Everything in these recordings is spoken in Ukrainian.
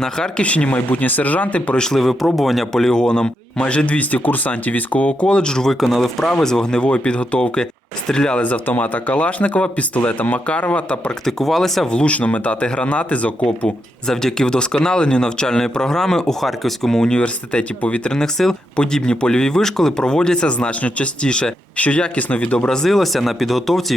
На Харківщині майбутні сержанти пройшли випробування полігоном. Майже 200 курсантів військового коледжу виконали вправи з вогневої підготовки, стріляли з автомата Калашникова, пістолета Макарова та практикувалися влучно метати гранати з окопу. Завдяки вдосконаленню навчальної програми у Харківському університеті повітряних сил подібні польові вишколи проводяться значно частіше, що якісно відобразилося на підготовці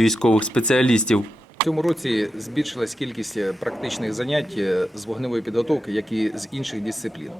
військових спеціалістів. Цьому році збільшилась кількість е, практичних занять е, з вогневої підготовки, як і з інших дисциплін.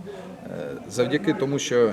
Е, Завдяки тому, що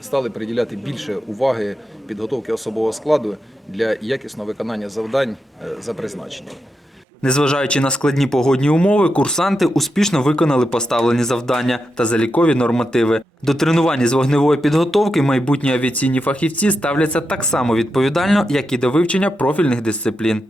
стали приділяти більше уваги підготовки особового складу для якісного виконання завдань за призначенням. Незважаючи на складні погодні умови, курсанти успішно виконали поставлені завдання та залікові нормативи. До тренувань з вогневої підготовки майбутні авіаційні фахівці ставляться так само відповідально, як і до вивчення профільних дисциплін.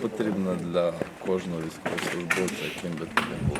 Потрібно для кожного військовослужбовця, яким би ти не був.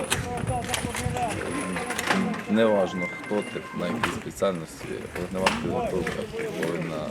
Неважно, хто ти, на якій спеціальності, вогнева підготовка повинна,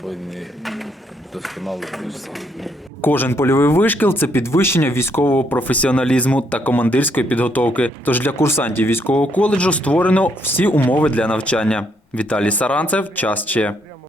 повинні досконало вчитися. Кожен польовий вишкіл це підвищення військового професіоналізму та командирської підготовки. Тож для курсантів військового коледжу створено всі умови для навчання. Віталій Саранцев, час ще.